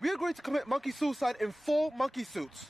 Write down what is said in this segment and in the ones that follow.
We agreed to commit monkey suicide in full monkey suits.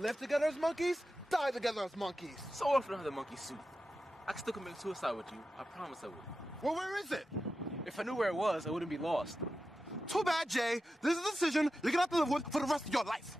Live together as monkeys, die together as monkeys. So if I don't have the monkey suit? I can still commit suicide with you. I promise I would. Well, where is it? If I knew where it was, I wouldn't be lost. Too bad, Jay. This is a decision you're gonna have to live with for the rest of your life.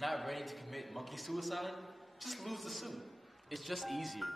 Not ready to commit monkey suicide? Just lose the suit. It's just easier.